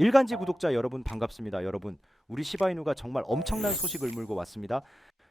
일간지 구독자 여러분 반갑습니다. 여러분, 우리 시바이누가 정말 엄청난 소식을 물고 왔습니다.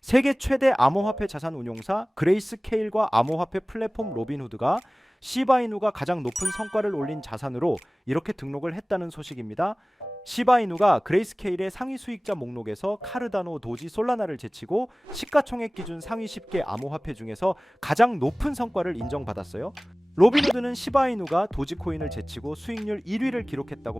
세계 최대 암호화폐 자산 운용사 그레이스 케일과 암호화폐 플랫폼 로빈후드가 시바이누가 가장 높은 성과를 올린 자산으로 이렇게 등록을 했다는 소식입니다. 시바이누가 그레이스케일의 상위 수익자 목록에서 카르다노, 도지, 솔라나를 제치고 시가총액 기준 상위 10개 암호화폐 중에서 가장 높은 성과를 인정받았어요. 로빈후드는 시바이누가 도지코인을 제치고 수익률 1위를 기록했다고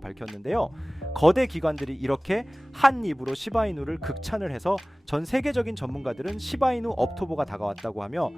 밝혔는데요. 거대 기관들이 이렇게 한 입으로 시바이누를 극찬을 해서 전 세계적인 전문가들은 시바이누 업토보가 다가왔다고 하며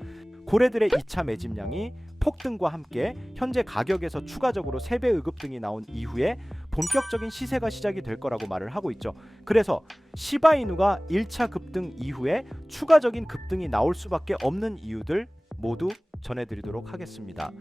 고래들의 2차 매집량이 폭등과 함께 현재 가격에서 추가적으로 3배 의급 등이 나온 이후에 본격적인 시세가 시작이 될 거라고 말을 하고 있죠. 그래서 시바이누가 1차 급등 이후에 추가적인 급등이 나올 수밖에 없는 이유들 모두 전해드리도록 하겠습니다.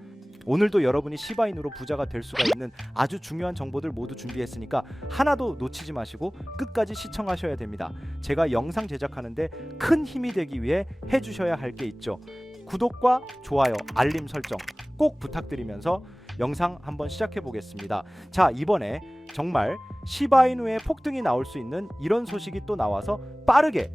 오늘도 여러분이 시바인으로 부자가 될 수가 있는 아주 중요한 정보들 모두 준비했으니까 하나도 놓치지 마시고 끝까지 시청하셔야 됩니다. 제가 영상 제작하는데 큰 힘이 되기 위해 해주셔야 할 게 있죠. 구독과 좋아요, 알림 설정 꼭 부탁드리면서 영상 한번 시작해 보겠습니다. 자 이번에 정말 시바이누의 폭등이 나올 수 있는 이런 소식이 또 나와서 빠르게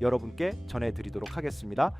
여러분께 전해드리도록 하겠습니다.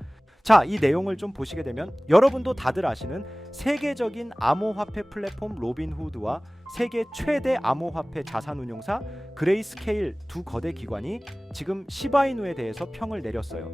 자, 이 내용을 좀 보시게 되면 여러분도 다들 아시는 세계적인 암호화폐 플랫폼 로빈후드와 세계 최대 암호화폐 자산운용사 그레이스케일 두 거대 기관이 지금 시바이누에 대해서 평을 내렸어요.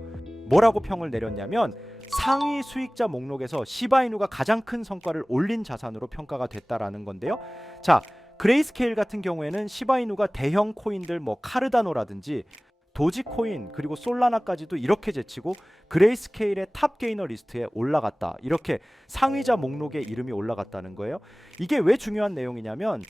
뭐라고 평을 내렸냐면 상위 수익자 목록에서 시바이누가 가장 큰 성과를 올린 자산으로 평가가 됐다라는 건데요. 자, 그레이스케일 같은 경우에는 시바이누가 대형 코인들 뭐 카르다노라든지 도지코인 그리고 솔라나까지도 이렇게 제치고 그레이스케일의 탑 게이너 리스트에 올라갔다. 이렇게 상위자 목록에 이름이 올라갔다는 거예요. 이게 왜 중요한 내용이냐면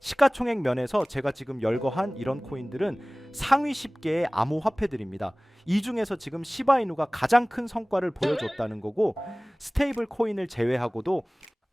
시가총액 면에서 제가 지금 열거한 이런 코인들은 상위 10개의 암호화폐들입니다. 이 중에서 지금 시바이누가 가장 큰 성과를 보여줬다는 거고 스테이블 코인을 제외하고도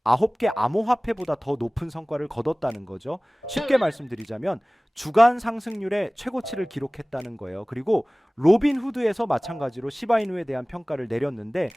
아홉 개 암호화폐보다 더 높은 성과를 거뒀다는 거죠. 쉽게 말씀드리자면 주간 상승률의 최고치를 기록했다는 거예요. 그리고 로빈 후드에서 마찬가지로 시바이누에 대한 평가를 내렸는데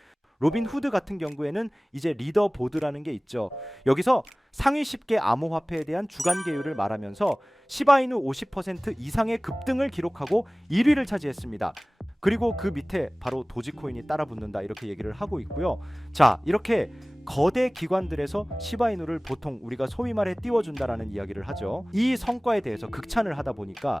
로빈 후드 같은 경우에는 이제 리더 보드라는 게 있죠. 여기서 상위 10개 암호화폐에 대한 주간 계율을 말하면서 시바이누 50% 이상의 급등을 기록하고 1위를 차지했습니다. 그리고 그 밑에 바로 도지코인이 따라 붙는다 이렇게 얘기를 하고 있고요. 자, 이렇게 거대 기관들에서 시바이누를 보통 우리가 소위 말해 띄워준다라는 이야기를 하죠. 이 성과에 대해서 극찬을 하다 보니까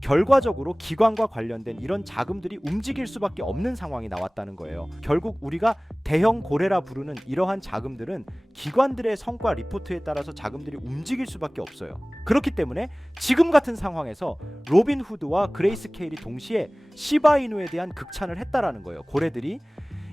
결과적으로 기관과 관련된 이런 자금들이 움직일 수밖에 없는 상황이 나왔다는 거예요. 결국 우리가 대형 고래라 부르는 이러한 자금들은 기관들의 성과 리포트에 따라서 자금들이 움직일 수밖에 없어요. 그렇기 때문에 지금 같은 상황에서 로빈 후드와 그레이스 케일이 동시에 시바이누에 대한 극찬을 했다라는 거예요. 고래들이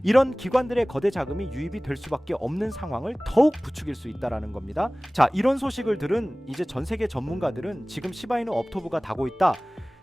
이런 기관들의 거대 자금이 유입이 될 수밖에 없는 상황을 더욱 부추길 수 있다라는 겁니다. 자, 이런 소식을 들은 이제 전 세계 전문가들은 지금 시바이누 업토브가 다고 있다.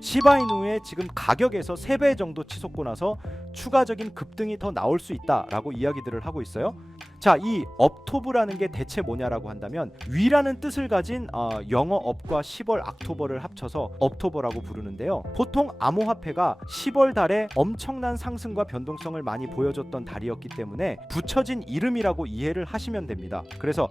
시바이누의 지금 가격에서 3배 정도 치솟고 나서 추가적인 급등이 더 나올 수 있다라고 이야기들을 하고 있어요. 자, 이 업토브라는 게 대체 뭐냐라고 한다면 위라는 뜻을 가진 어, 영어 업과 10월 악토버를 합쳐서 업토버라고 부르는데요. 보통 암호화폐가 10월 달에 엄청난 상승과 변동성을 많이 보여줬던 달이었기 때문에 붙여진 이름이라고 이해를 하시면 됩니다. 그래서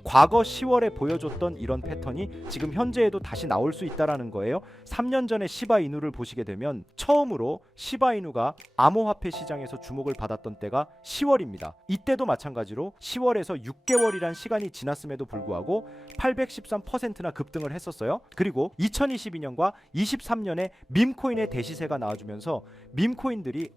과거 10월에 보여줬던 이런 패턴이 지금 현재에도 다시 나올 수 있다라는 거예요. 3년 전에 시바이누를 보시게 되면 처음으로 시바이누가 암호화폐 시장에서 주목을 받았던 때가 10월입니다. 이때도 마찬가지로 10 월에서 6개월이란 시간이 지났음에도 불구하고 813%나 급등을 했었어요. 그리고 2022년과 23년에 밈코인의 대시세가 나와주면서 밈코인들이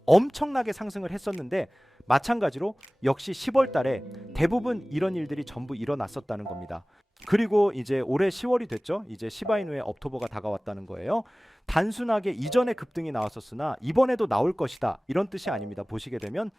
엄청나게 상승을 했었는데 마찬가지로 역시 10월 달에 대부분 이런 일들이 전부 일어났었다는 겁니다. 그리고 이제 올해 10월이 됐죠. 이제 시바이누의 업토버가 다가왔다는 거예요. 단순하게 이전에 급등이 나왔었으나 이번에도 나올 것이다. 이런 뜻이 아닙니다. 보시게 되면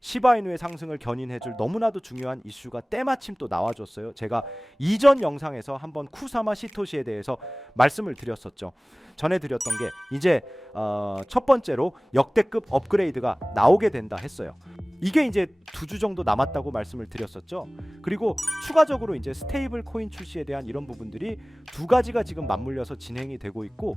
시바이누의 상승을 견인해줄 너무나도 중요한 이슈가 때마침 또 나와줬어요. 제가 이전 영상에서 한번 쿠사마 시토시에 대해서 말씀을 드렸었죠. 전해드렸던 게 이제 어, 첫 번째로 역대급 업그레이드가 나오게 된다 했어요. 이게 이제 두 주 정도 남았다고 말씀을 드렸었죠. 그리고 추가적으로 이제 스테이블 코인 출시에 대한 이런 부분들이 두 가지가 지금 맞물려서 진행이 되고 있고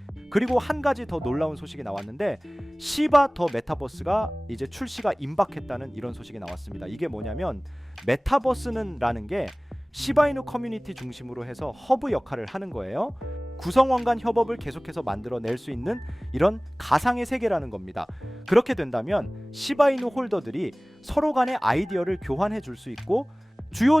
그리고 한 가지 더 놀라운 소식이 나왔는데 시바 더 메타버스가 이제 출시가 임박했다는 이런 소식이 나왔습니다. 이게 뭐냐면 메타버스는라는 게 시바이누 커뮤니티 중심으로 해서 허브 역할을 하는 거예요. 구성원 간 협업을 계속해서 만들어낼 수 있는 이런 가상의 세계라는 겁니다. 그렇게 된다면 시바이누 홀더들이 서로 간의 아이디어를 교환해 줄 수 있고 주요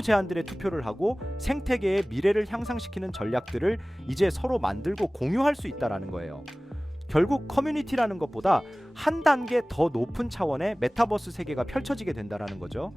제안들에 투표를 하고 생태계의 미래를 향상시키는 전략들을 이제 서로 만들고 공유할 수 있다라는 거예요. 결국 커뮤니티라는 것보다 한 단계 더 높은 차원의 메타버스 세계가 펼쳐지게 된다라는 거죠.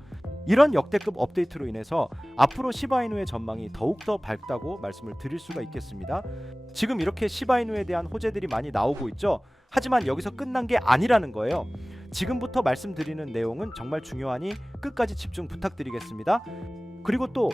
이런 역대급 업데이트로 인해서 앞으로 시바이누의 전망이 더욱더 밝다고 말씀을 드릴 수가 있겠습니다. 지금 이렇게 시바이누에 대한 호재들이 많이 나오고 있죠. 하지만 여기서 끝난 게 아니라는 거예요. 지금부터 말씀드리는 내용은 정말 중요하니 끝까지 집중 부탁드리겠습니다. 그리고 또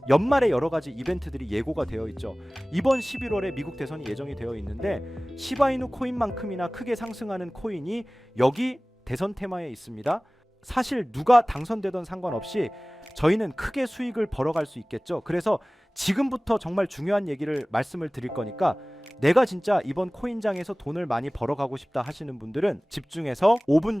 연말에 여러 가지 이벤트들이 예고가 되어 있죠. 이번 11월에 미국 대선이 예정이 되어 있는데 시바이누 코인만큼이나 크게 상승하는 코인이 여기 대선 테마에 있습니다. 사실 누가 당선되던 상관없이 저희는 크게 수익을 벌어갈 수 있겠죠. 그래서 지금부터 정말 중요한 얘기를 말씀을 드릴 거니까 내가 진짜 이번 코인장에서 돈을 많이 벌어가고 싶다 하시는 분들은 집중해서 5분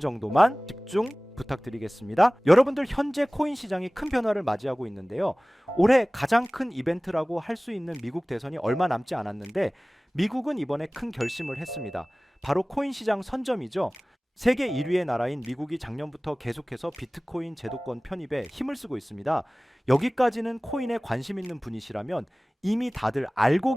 정도만 집중 부탁드리겠습니다. 여러분들 현재 코인 시장이 큰 변화를 맞이하고 있는데요. 올해 가장 큰 이벤트라고 할 수 있는 미국 대선이 얼마 남지 않았는데 미국은 이번에 큰 결심을 했습니다. 바로 코인 시장 선점이죠. 세계 1위의 나라인 미국이 작년부터 계속해서 비트코인 제도권 편입에 힘을 쓰고 있습니다. 여기까지는 코인에 관심 있는 분이시라면 이미 다들 알고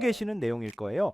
계시는 내용일 거예요.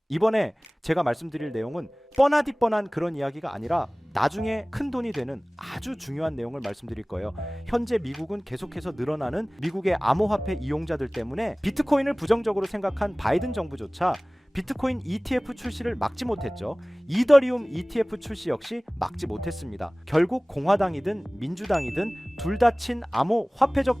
이번에 제가 말씀드릴 내용은 뻔하디 뻔한 그런 이야기가 아니라 나중에 큰 돈이 되는 아주 중요한 내용을 말씀드릴 거예요. 현재 미국은 계속해서 늘어나는 미국의 암호화폐 이용자들 때문에 비트코인을 부정적으로 생각한 바이든 정부조차 비트코인 ETF 출시를 막지 못했죠. 이더리움 ETF 출시 역시 막지 못했습니다. 결국 공화당이든 민주당이든 둘 다 친 암호 화폐적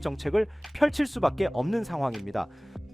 정책을 펼칠 수밖에 없는 상황입니다.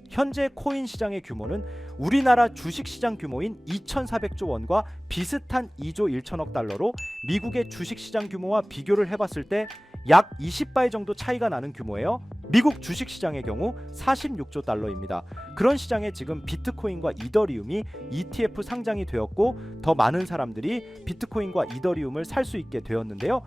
현재 코인 시장의 규모는 우리나라 주식 시장 규모인 2,400조 원과 비슷한 2조 1천억 달러로 미국의 주식 시장 규모와 비교를 해봤을 때 약 20배 정도 차이가 나는 규모예요. 미국 주식 시장의 경우 46조 달러입니다. 그런 시장에 지금 비트코인과 이더리움이 ETF 상장이 되었고 더 많은 사람들이 비트코인과 이더리움을 살 수 있게 되었는데요.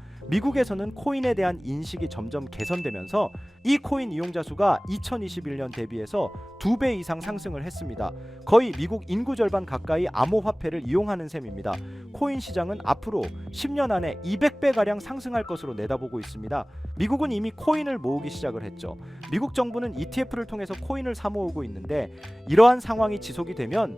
미국에서는 코인에 대한 인식이 점점 개선되면서 이 코인 이용자 수가 2021년 대비해서 두 배 이상 상승을 했습니다. 거의 미국 인구 절반 가까이 암호화폐를 이용하는 셈입니다. 코인 시장은 앞으로 10년 안에 200배 가량 상승할 것으로 내다보고 있습니다. 미국은 이미 코인을 모으기 시작을 했죠. 미국 정부는 ETF를 통해서 코인을 사 모으고 있는데 이러한 상황이 지속이 되면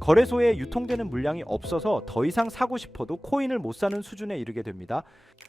거래소에 유통되는 물량이 없어서 더 이상 사고 싶어도 코인을 못 사는 수준에 이르게 됩니다.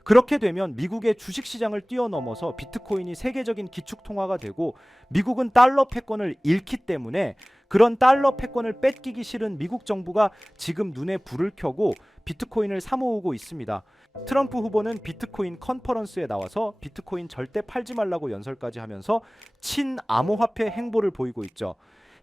그렇게 되면 미국의 주식 시장을 뛰어넘어서 비트코인이 세계적인 기축 통화가 되고 미국은 달러 패권을 잃기 때문에 그런 달러 패권을 뺏기기 싫은 미국 정부가 지금 눈에 불을 켜고 비트코인을 사모으고 있습니다. 트럼프 후보는 비트코인 컨퍼런스에 나와서 비트코인 절대 팔지 말라고 연설까지 하면서 친 암호화폐 행보를 보이고 있죠.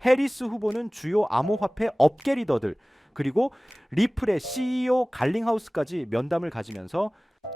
해리스 후보는 주요 암호화폐 업계 리더들 그리고 리플의 CEO 갈링하우스까지 면담을 가지면서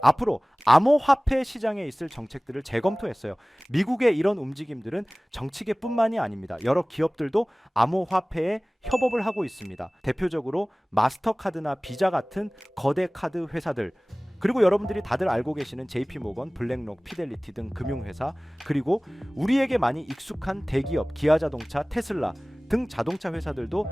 앞으로 암호화폐 시장에 있을 정책들을 재검토했어요. 미국의 이런 움직임들은 정치계뿐만이 아닙니다. 여러 기업들도 암호화폐에 협업을 하고 있습니다. 대표적으로 마스터카드나 비자 같은 거대 카드 회사들 그리고 여러분들이 다들 알고 계시는 JP 모건, 블랙록, 피델리티 등 금융회사 그리고 우리에게 많이 익숙한 대기업 기아자동차, 테슬라 등 자동차 회사들도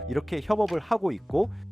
이렇게 협업을 하고 있고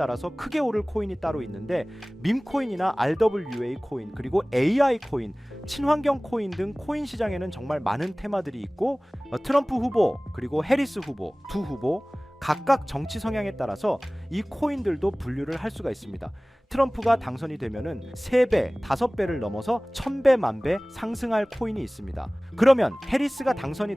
따라서 크게 오를 코인이 따로 있는데 밈코인이나 RWA 코인 그리고 AI 코인, 친환경 코인 등 코인 시장에는 정말 많은 테마들이 있고 어, 트럼프 후보 그리고 해리스 후보 두 후보 각각 정치 성향에 따라서 이 코인들도 분류를 할 수가 있습니다. 트럼프가 당선이 되면은 3배, 5배를 넘어서 1000배, 만배 상승할 코인이 있습니다. 그러면 해리스가 당선이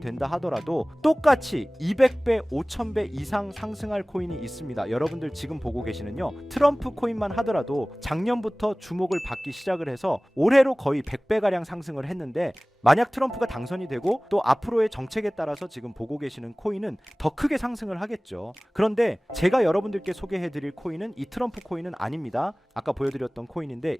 된다 하더라도 똑같이 200배, 5000배 이상 상승할 코인이 있습니다. 여러분들 지금 보고 계시는요. 트럼프 코인만 하더라도 작년부터 주목을 받기 시작을 해서 올해로 거의 100배 가량 상승을 했는데 만약 트럼프가 당선이 되고 또 앞으로의 정책에 따라서 지금 보고 계시는 코인은 더 크게 상승을 하겠죠. 그런데 제가 여러분들께 소개해 드릴 코인은 이 트럼프 코인은 아닙니다. 아까 보여드렸던 코인인데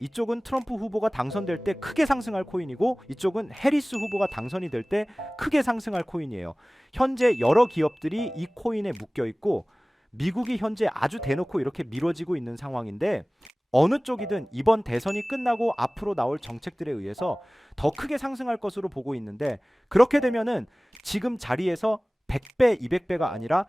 이쪽은 트럼프 후보가 당선될 때 크게 상승할 코인이고 이쪽은 해리스 후보가 당선이 될 때 크게 상승할 코인이에요. 현재 여러 기업들이 이 코인에 묶여 있고 미국이 현재 아주 대놓고 이렇게 미뤄지고 있는 상황인데 어느 쪽이든 이번 대선이 끝나고 앞으로 나올 정책들에 의해서 더 크게 상승할 것으로 보고 있는데 그렇게 되면은 지금 자리에서 100배, 200배가 아니라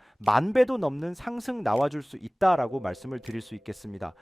만 배도 넘는 상승 나와줄 수 있다라고 말씀을 드릴 수 있겠습니다.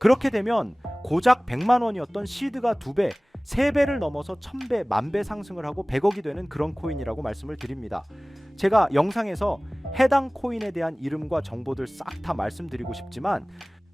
그렇게 되면 고작 100만 원이었던 시드가 두 배, 세 배를 넘어서 1000배, 만배 상승을 하고 100억이 되는 그런 코인이라고 말씀을 드립니다. 제가 영상에서 해당 코인에 대한 이름과 정보들 싹 다 말씀드리고 싶지만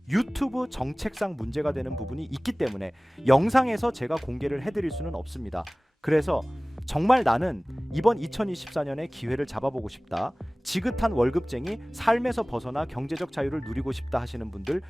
유튜브 정책상 문제가 되는 부분이 있기 때문에 영상에서 제가 공개를 해드릴 수는 없습니다. 그래서 정말 나는 이번 2024년에 기회를 잡아보고 싶다. 지긋한 월급쟁이 삶에서 벗어나 경제적 자유를 누리고 싶다 하시는 분들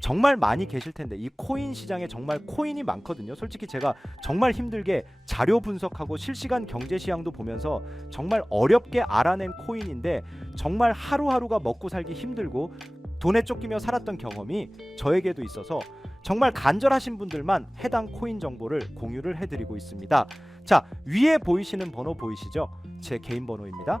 정말 많이 계실 텐데 이 코인 시장에 정말 코인이 많거든요. 솔직히 제가 정말 힘들게 자료 분석하고 실시간 경제 시황도 보면서 정말 어렵게 알아낸 코인인데 정말 하루하루가 먹고 살기 힘들고 돈에 쫓기며 살았던 경험이 저에게도 있어서 정말 간절하신 분들만 해당 코인 정보를 공유를 해드리고 있습니다. 자 위에 보이시는 번호 보이시죠? 제 개인 번호입니다.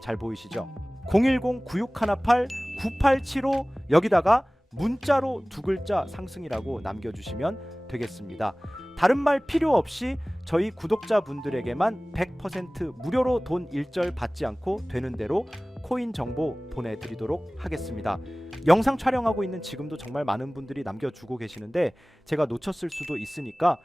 잘 보이시죠? 010-9618-9875 여기다가 문자로 두 글자 상승이라고 남겨주시면 되겠습니다. 다른 말 필요 없이 저희 구독자분들에게만 100% 무료로 돈 일절 받지 않고 되는 대로 코인 정보 보내드리도록 하겠습니다. 영상 촬영하고 있는 지금도 정말 많은 분들이 남겨주고 계시는데 제가 놓쳤을 수도 있으니까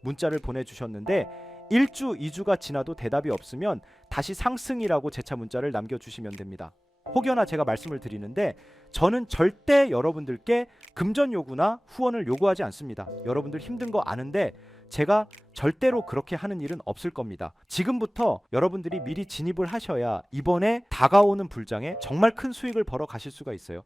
문자를 보내주셨는데 1주, 2주가 지나도 대답이 없으면 다시 상승이라고 재차 문자를 남겨주시면 됩니다. 혹여나 제가 말씀을 드리는데 저는 절대 여러분들께 금전 요구나 후원을 요구하지 않습니다. 여러분들 힘든 거 아는데 제가 절대로 그렇게 하는 일은 없을 겁니다. 지금부터 여러분들이 미리 진입을 하셔야 이번에 다가오는 불장에 정말 큰 수익을 벌어 가실 수가 있어요.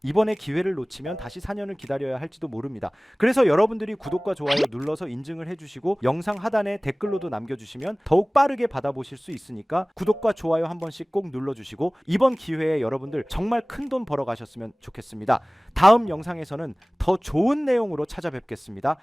이번에 기회를 놓치면 다시 4년을 기다려야 할지도 모릅니다. 그래서 여러분들이 구독과 좋아요 눌러서 인증을 해주시고 영상 하단에 댓글로도 남겨주시면 더욱 빠르게 받아보실 수 있으니까 구독과 좋아요 한 번씩 꼭 눌러주시고 이번 기회에 여러분들 정말 큰 돈 벌어 가셨으면 좋겠습니다. 다음 영상에서는 더 좋은 내용으로 찾아뵙겠습니다.